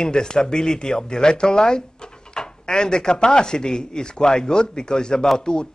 in the stability of the electrolyte. And the capacity is quite good because it's about, two,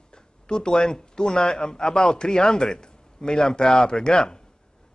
two, two, two nine, um, about 300 milliampere hour per gram.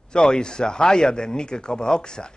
So it's uh, higher than nickel cobalt oxide.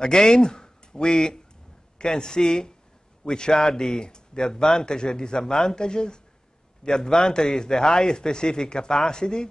Again, we can see which are the, the advantages and disadvantages. The advantage is the high specific capacity,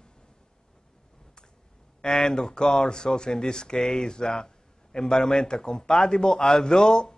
and of course, also in this case, uh, environmental compatible, although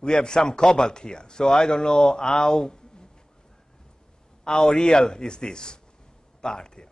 we have some cobalt here. So I don't know how, how real is this part here.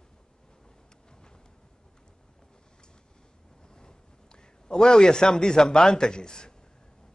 Well, we have some disadvantages.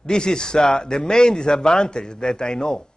This is uh, the main disadvantage that I know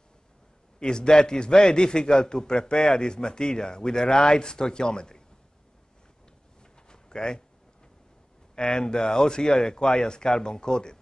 is that it's very difficult to prepare this material with the right stoichiometry. Okay? And uh, also here requires carbon coated.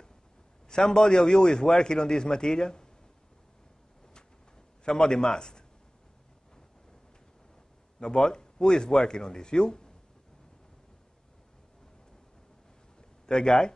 Somebody of you is working on this material? Somebody must. Nobody? Who is working on this? You? The guy?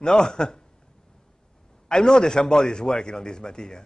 No? I know that somebody is working on this material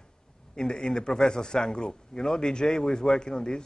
in the, in the Professor Sun group. You know DJ who is working on this?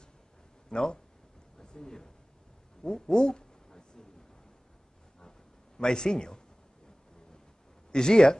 No? Who? who? Mycenio. Is he here?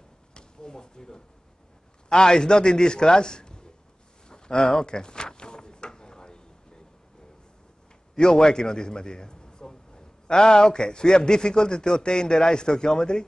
Ah, he's not in this class? Ah, okay. You're working on this material? Ah, okay. So you have difficulty to obtain the right stoichiometry?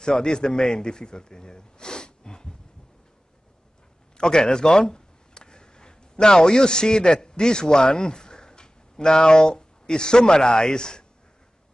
So this is the main difficulty. Okay, let's go on. Now you see that this one now is summarized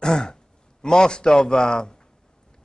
most of, uh,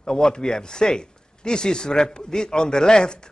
what we have said. This is this on the left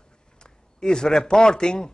is reporting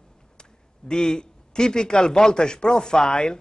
the typical voltage profile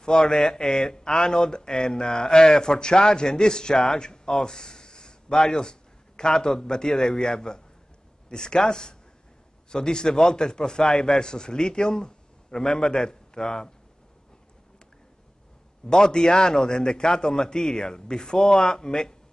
for an anode and uh, uh, for charge and discharge of various cathode material that we have discussed. So this is the voltage profile versus lithium. Remember that uh, both the anode and the cathode material, before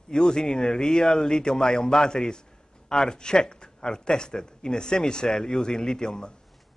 using in a real lithium-ion batteries, are checked, are tested in a semi-cell using lithium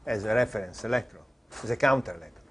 as a reference electrode, as a counter electrode.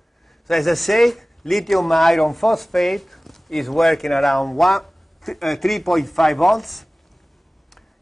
So as I say, lithium iron phosphate is working around uh, 3.5 volts.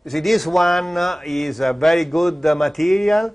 You see, this one uh, is a very good uh, material,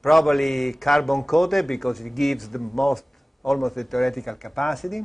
probably carbon coated because it gives the most, almost the theoretical capacity.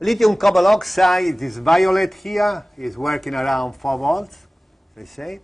Lithium cobalt oxide is violet here, is working around 4 volts, they say.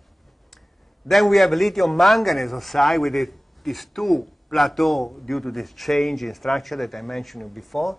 Then we have lithium manganese oxide with it, these two plateau due to this change in structure that I mentioned before.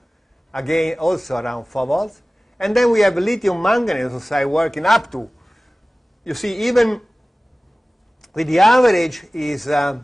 Again, also around 4 volts. And then we have lithium manganese oxide working up to. You see, even with the average is, uh,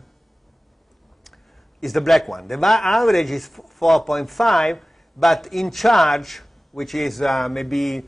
is the black one. The average is 4.5, but in charge, which is uh, maybe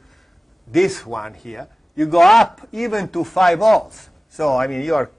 this one here, you go up even to 5 volts. So, I mean, you're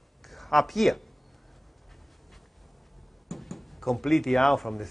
up here completely out from the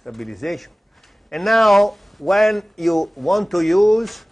stabilization. And now, when you want to use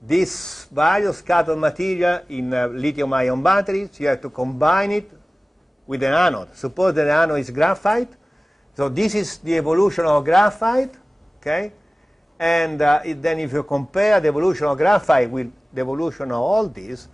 this various cathode material in uh, lithium-ion batteries, you have to combine it with an anode. Suppose that the anode is graphite. So this is the evolution of graphite, okay? And uh, it, then if you compare the evolution of graphite with the evolution of all these,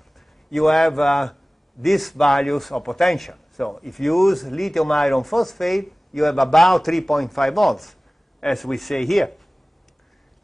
you have uh, these values of potential. So if you use lithium iron phosphate, you have about 3.5 volts, as we say here.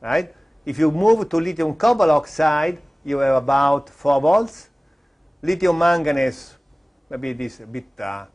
Right? If you move to lithium cobalt oxide, you have about 4 volts. Lithium manganese, maybe this a bit uh,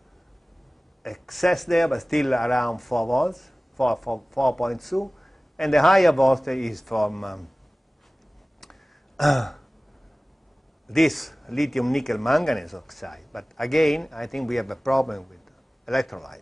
excess there, but still around 4 volts, 4.2. And the higher voltage is from um, uh, this lithium nickel manganese oxide. But again, I think we have a problem with electrolyte.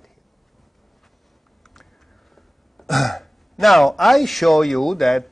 Here. now, I show you that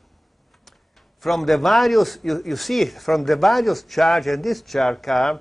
from the various, you, you see, from the various charge and discharge curve,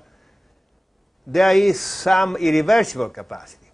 there is some irreversible capacity.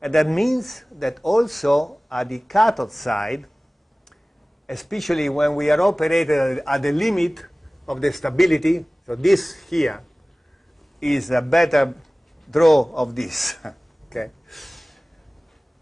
And that means that also at the cathode side, especially when we are operated at the limit of the stability. So this here is a better draw of this. okay.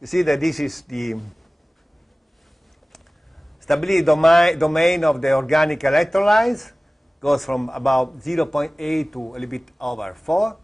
You see that this is the stability domain, domain of the organic electrolytes goes from about 0.8 to a little bit over 4.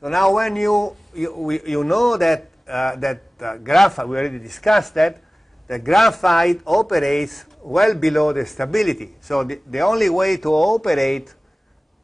So now when you, you, you know that, uh, that uh, graphite, we already discussed that, the graphite operates well below the stability. So the, the only way to operate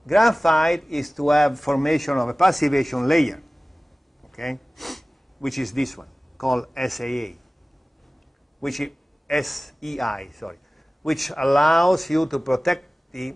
graphite is to have formation of a passivation layer, okay, which is this one, called SAA, which is SEI, sorry, which allows you to protect the,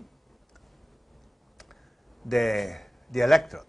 the, the electrode.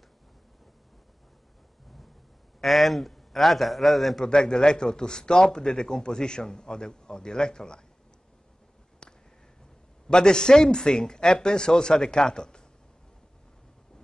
And rather, rather than protect the electrode, to stop the decomposition of the, of the electrolyte. But the same thing happens also at the cathode.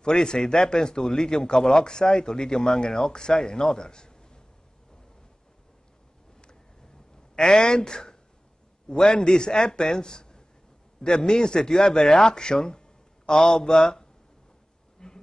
For instance, it happens to lithium cobalt oxide, to lithium manganese oxide, and others. And when this happens, that means that you have a reaction of uh,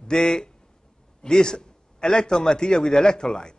the, this electrode material with electrolyte,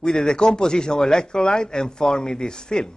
with the decomposition of electrolyte and forming this film.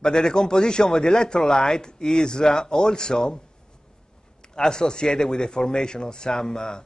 But the decomposition of the electrolyte is uh, also associated with the formation of some uh,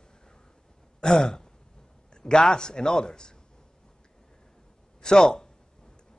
gas and others. So,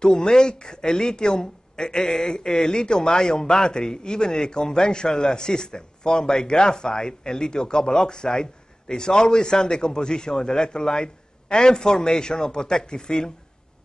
to make a lithium, lithium ion battery, even in a conventional system formed by graphite and lithium cobalt oxide, there is always some decomposition of the electrolyte and formation of protective film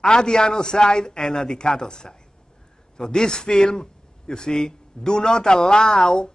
at the anode side and at the cathode side. So this film, you see, do not allow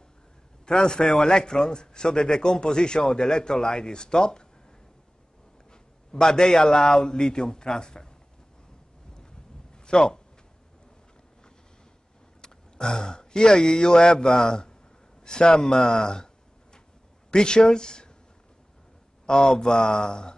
transfer of electrons so that the composition of the electrolyte is stopped, but they allow lithium transfer. So, uh, here you have uh, some uh, pictures of uh,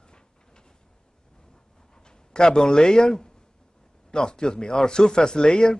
carbon layer, no, excuse me, or surface layer.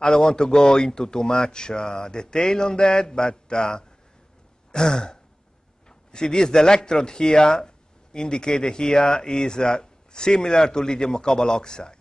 I don't want to go into too much uh, detail on that, but uh, see this electrode here indicated here is similar to lithium cobalt oxide.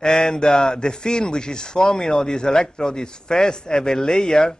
And uh, the film which is forming on this electrode is first have a layer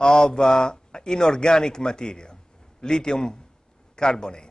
of uh, inorganic material, lithium carbonate.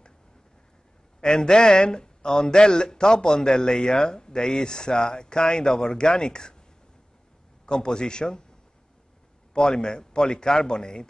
And then on the top on the layer, there is a kind of organic composition, polymer, polycarbonate,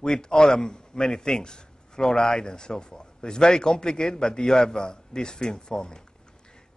with other many things, fluoride and so forth. So it's very complicated, but you have uh, this film forming.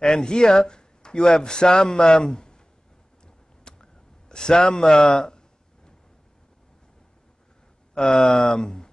And here you have some um, some uh, um,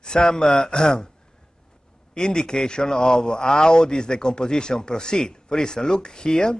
some uh, indication of how this decomposition proceed. For instance, look here.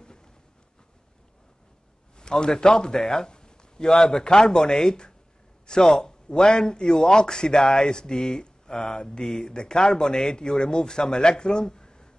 On the top there, you have a carbonate. So when you oxidize the, uh, the, the, carbonate, you remove some electron.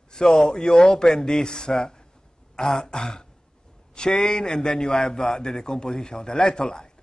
So you open this uh, uh chain, and then you have uh, the decomposition of the electrolyte.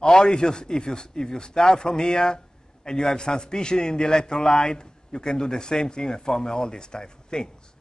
Or if you, if, you, if you start from here, and you have some species in the electrolyte, you can do the same thing and form all these type of things.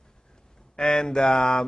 And uh,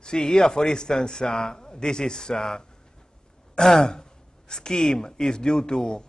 see here, for instance, uh, this is scheme is due to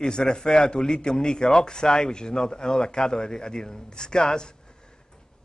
is referred to lithium nickel oxide, which is not another cathode I, didn't discuss.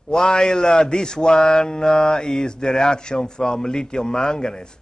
While uh, this one uh, is the reaction from lithium manganese,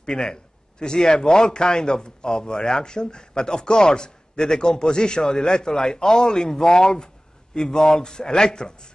spinel. So you see, you have all kind of, of reaction, but of course, the decomposition of the electrolyte all involve involves electrons,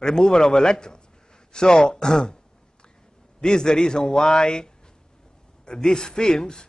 removal of electrons. So this is the reason why these films,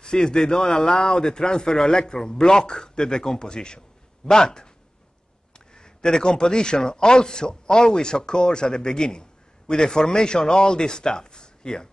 since they don't allow the transfer of electron, block the decomposition. But the decomposition also always occurs at the beginning with the formation of all these stuffs here,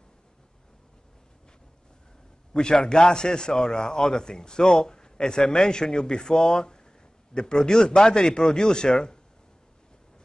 which are gases or uh, other things. So as I mentioned you before, the produce, battery producer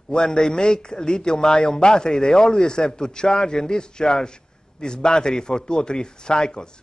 when they make lithium-ion battery, they always have to charge and discharge this battery for two or three cycles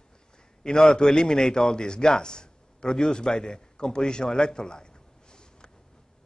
in order to eliminate all this gas produced by the composition of electrolyte.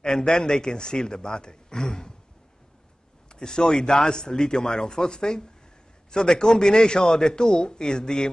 And then they can seal the battery. so it does lithium iron phosphate. So the combination of the two is, the,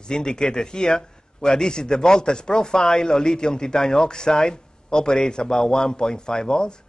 is indicated here, where this is the voltage profile of lithium titanium oxide, operates about 1.5 volts.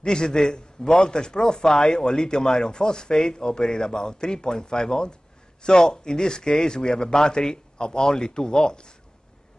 This is the voltage profile of lithium iron phosphate, operates about 3.5 volts. So in this case, we have a battery of only 2 volts,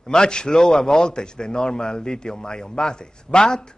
much lower voltage than normal lithium ion batteries. But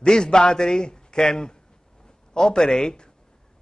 this battery can operate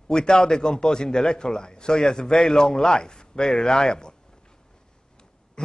without decomposing the electrolyte. So it has a very long life, very reliable.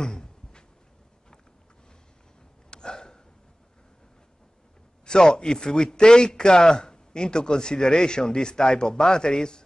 so if we take uh, into consideration this type of batteries,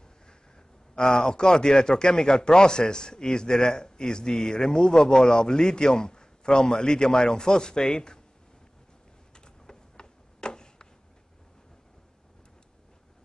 uh, of course, the electrochemical process is the, is the removable of lithium from lithium iron phosphate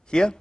here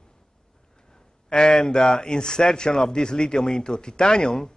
and uh, insertion of this lithium into titanium,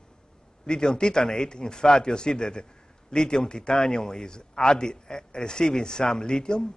lithium titanate. In fact, you see that lithium titanium is added, uh, receiving some lithium,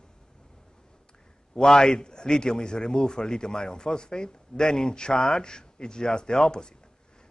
while lithium is removed from lithium iron phosphate. Then in charge, it's just the opposite.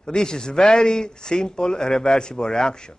So this is very simple reversible reaction.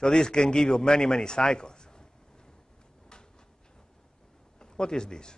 So this can give you many, many cycles. What is this?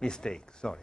Mistake, sorry.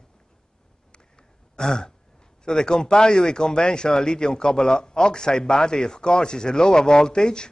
so the comparative with conventional lithium cobalt oxide battery, of course, is a lower voltage,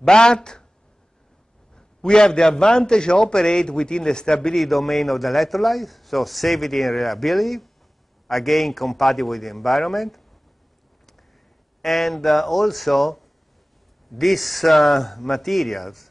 but we have the advantage to operate within the stability domain of the electrolyte, so safety and reliability, again compatible with the environment. And uh, also, these uh, materials,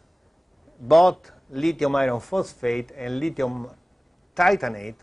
both lithium iron phosphate and lithium titanate,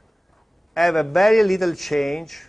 have a very little change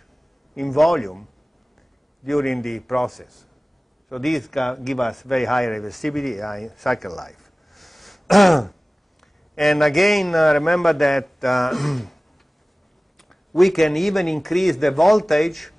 in volume during the process. So these give us very high reversibility, high cycle life. and again, uh, remember that uh, we can even increase the voltage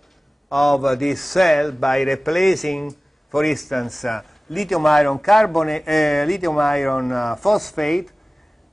of uh, this cell by replacing, for instance, uh, lithium iron carbonate, uh, lithium iron uh, phosphate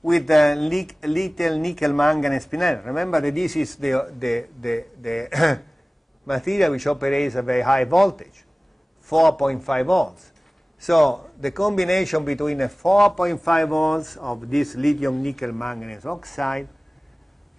with uh, lithium nickel manganese spinel. Remember that this is the, the, the, the material which operates at very high voltage, 4.5 volts. So the combination between the 4.5 volts of this lithium nickel manganese oxide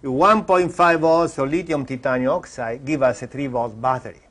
1.5 volts of lithium titanium oxide give us a 3 volt battery.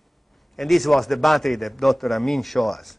And this was the battery that Dr. Amine showed us.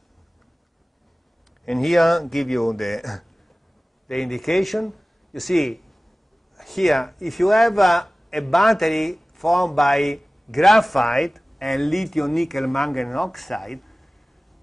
And here give you the, the indication. You see, here, if you have a, a battery formed by graphite and lithium nickel manganese oxide,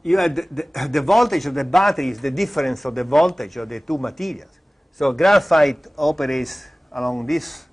you have the, the, the, voltage of the battery is the difference of the voltage of the two materials. So graphite operates along this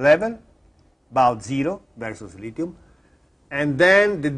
level, about zero versus lithium. And then the,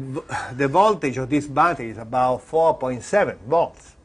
the voltage of this battery is about 4.7 volts.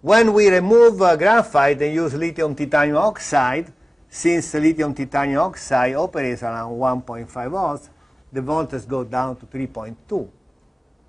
When we remove uh, graphite and use lithium titanium oxide, since lithium titanium oxide operates around 1.5 volts, the voltage goes down to 3.2.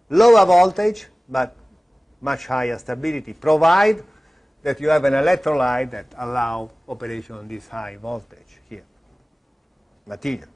Lower voltage, but much higher stability, provide that you have an electrolyte that allow operation on this high voltage here, material.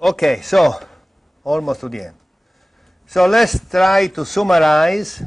Okay, so almost to the end. So let's try to summarize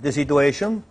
the situation.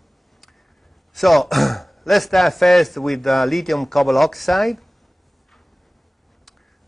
So let's start first with uh, lithium cobalt oxide.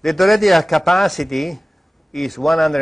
The theoretical capacity is 100